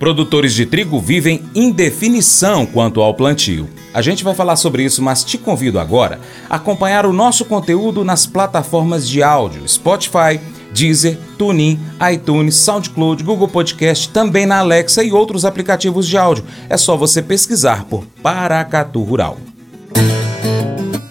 Produtores de trigo vivem indefinição quanto ao plantio. A gente vai falar sobre isso, mas te convido agora a acompanhar o nosso conteúdo nas plataformas de áudio Spotify, Deezer, TuneIn, iTunes, SoundCloud, Google Podcast, também na Alexa e outros aplicativos de áudio. É só você pesquisar por Paracatu Rural.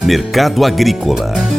Mercado Agrícola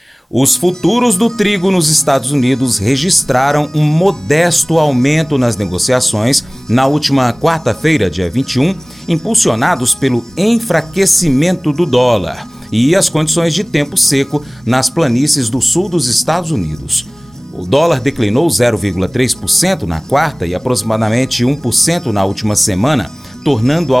Os futuros do trigo nos Estados Unidos registraram um modesto aumento nas negociações na última quarta-feira, dia 21, impulsionados pelo enfraquecimento do dólar e as condições de tempo seco nas planícies do sul dos Estados Unidos. O dólar declinou 0,3% na quarta e aproximadamente 1% na última semana, tornando a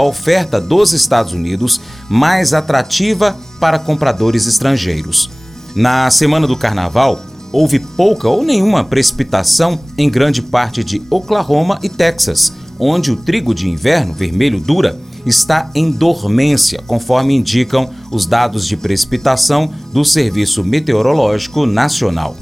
oferta dos Estados Unidos mais atrativa para compradores estrangeiros. Na semana do carnaval, houve pouca ou nenhuma precipitação em grande parte de Oklahoma e Texas, onde o trigo de inverno vermelho dura está em dormência, conforme indicam os dados de precipitação do Serviço Meteorológico Nacional.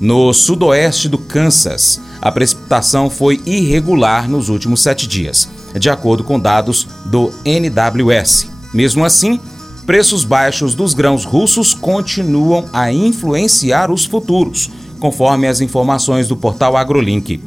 No sudoeste do Kansas, a precipitação foi irregular nos últimos sete dias, de acordo com dados do NWS. Mesmo assim, preços baixos dos grãos russos continuam a influenciar os futuros, conforme as informações do portal AgroLink.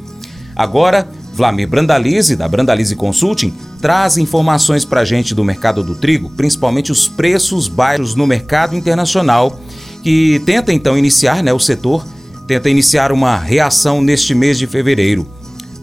Agora, Vlamir Brandalize, da Brandalize Consulting, traz informações para a gente do mercado do trigo, principalmente os preços baixos no mercado internacional, que tenta então iniciar, né, o setor tenta iniciar uma reação neste mês de fevereiro.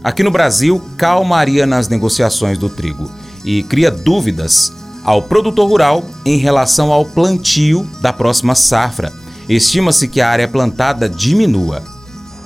Aqui no Brasil, calmaria nas negociações do trigo e cria dúvidas ao produtor rural em relação ao plantio da próxima safra. Estima-se que a área plantada diminua.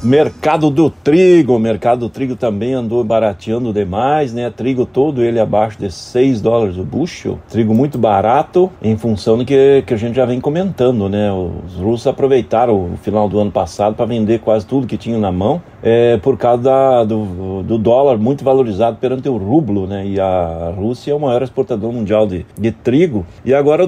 Mercado do trigo, o mercado do trigo também andou barateando demais, né? Trigo todo ele abaixo de 6 dólares o bushel. Trigo muito barato em função do que, que a gente já vem comentando, né? Os russos aproveitaram o final do ano passado para vender quase tudo que tinham na mão, é, por causa da, do, do, dólar muito valorizado perante o rublo, né? E a Rússia é o maior exportador mundial de, de trigo. E agora o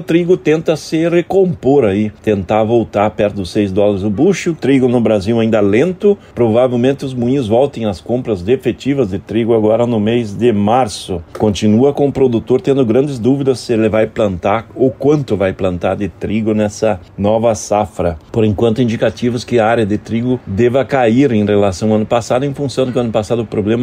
trigo tenta se recompor aí, tentar voltar perto dos 6 dólares o bushel. Trigo no Brasil ainda lento provavelmente os moinhos voltem às compras efetivas de trigo agora no mês de março. Continua com o produtor tendo grandes dúvidas se ele vai plantar ou quanto vai plantar de trigo nessa nova safra. Por enquanto, indicativos que a área de trigo deva cair em relação ao ano passado, em função do que ano passado o problema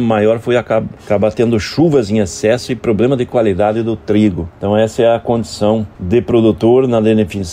maior foi acabar tendo chuvas em excesso e problema de qualidade do trigo. Então, essa é a condição de produtor na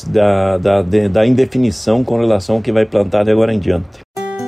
da, da, da indefinição com relação ao que vai plantar de agora em diante.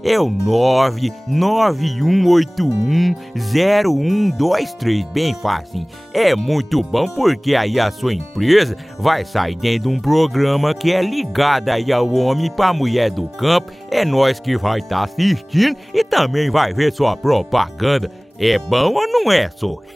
é o 991810123, bem fácil. É muito bom porque aí a sua empresa vai sair dentro de um programa que é ligado aí ao homem para mulher do campo. É nós que vai estar tá assistindo e também vai ver sua propaganda. É bom ou não é, só?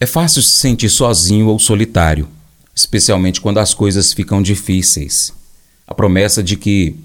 É fácil se sentir sozinho ou solitário, especialmente quando as coisas ficam difíceis. A promessa de que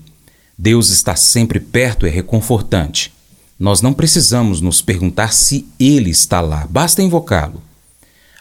Deus está sempre perto é reconfortante. Nós não precisamos nos perguntar se Ele está lá, basta invocá-lo.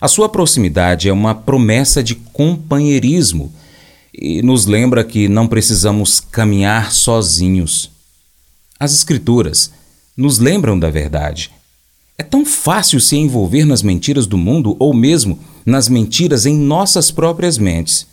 A sua proximidade é uma promessa de companheirismo e nos lembra que não precisamos caminhar sozinhos. As Escrituras nos lembram da verdade. É tão fácil se envolver nas mentiras do mundo ou mesmo nas mentiras em nossas próprias mentes.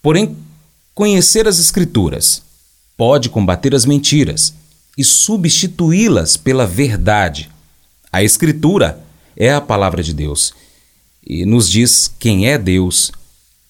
Porém, conhecer as Escrituras pode combater as mentiras e substituí-las pela verdade. A Escritura é a palavra de Deus e nos diz quem é Deus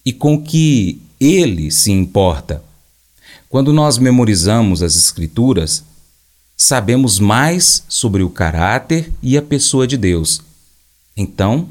e com que ele se importa. Quando nós memorizamos as Escrituras, sabemos mais sobre o caráter e a pessoa de Deus. Então,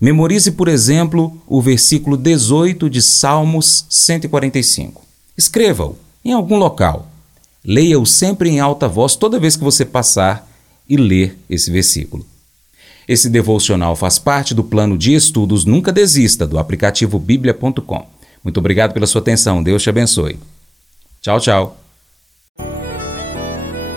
memorize, por exemplo, o versículo 18 de Salmos 145. Escreva-o em algum local. Leia-o sempre em alta voz toda vez que você passar e ler esse versículo. Esse devocional faz parte do plano de estudos Nunca Desista do aplicativo bíblia.com. Muito obrigado pela sua atenção. Deus te abençoe. Tchau, tchau.